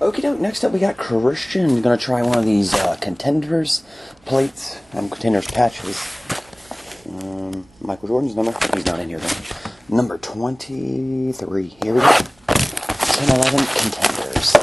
Okie doke, next up we got Christian. Gonna try one of these uh, contenders plates, um, contenders patches. Um, Michael Jordan's number, he's not in here though. Number 23. Here we go. 10 11 contenders.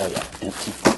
Oh yeah, empty.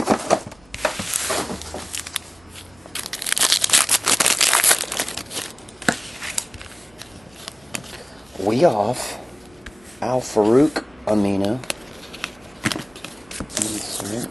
We off Al-Farouq. Insert.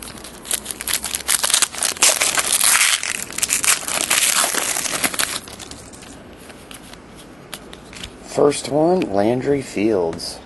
First one, Landry Fields.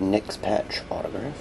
Knicks patch autograph.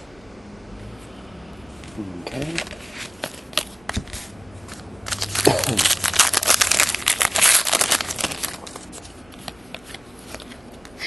Okay.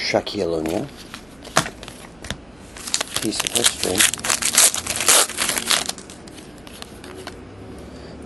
Shaquille O'Neal. Piece of history.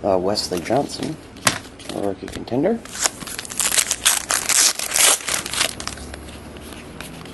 Uh, Wesley Johnson, a rookie contender.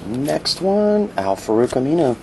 Next one, Al-Farouq Aminu.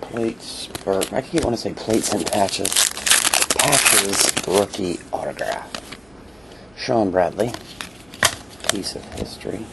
Plates, or I keep want to say plates and patches. Patches rookie autograph. Shawn Bradley. Piece of history.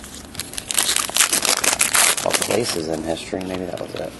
Well, places in history. Maybe that was it.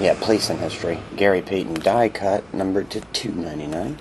Yeah, place in history. Gary Payton die cut, numbered to 299.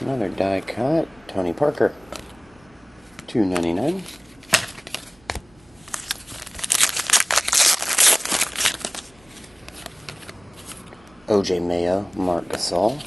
Another die cut, Tony Parker, 299. OJ Mayo, Marc Gasol.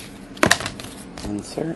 Insert.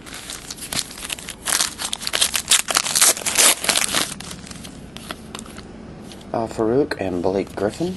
Al-Farouq and Blake Griffin.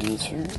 Insert.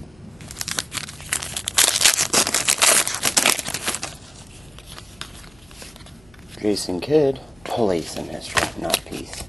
Jason Kidd, Place in History, not Peace.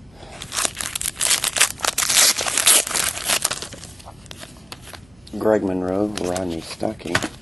Greg Monroe, Rodney Stuckey.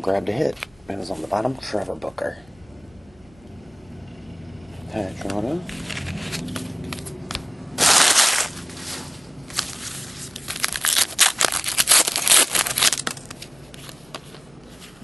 Grabbed a hit. It was on the bottom. Trevor Booker. Auto.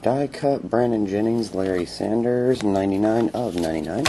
Die cut Brandon Jennings, Larry Sanders, 99 of 99.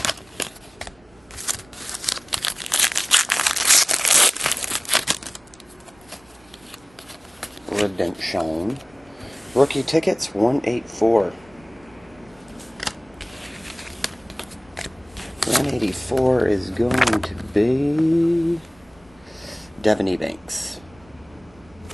Redemption. Rookie tickets, 184. 184 is going to be Devin E. Banks.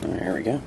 There we go.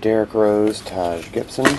Derrick Rose, Taj Gibson.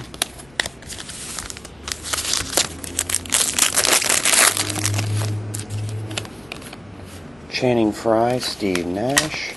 Channing Frye, Steve Nash.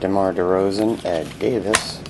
DeMar DeRozan, Ed Davis.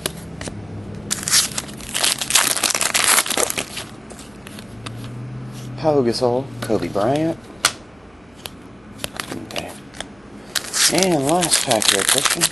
Pau Gasol, Kobe Bryant. Okay. And last pack here, Christian.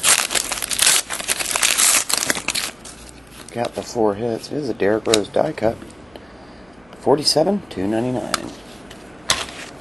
Got the four hits. Is a Derrick Rose die cut. 47 299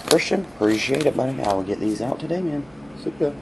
Christian, appreciate it, buddy. I will get these out today, man. Super.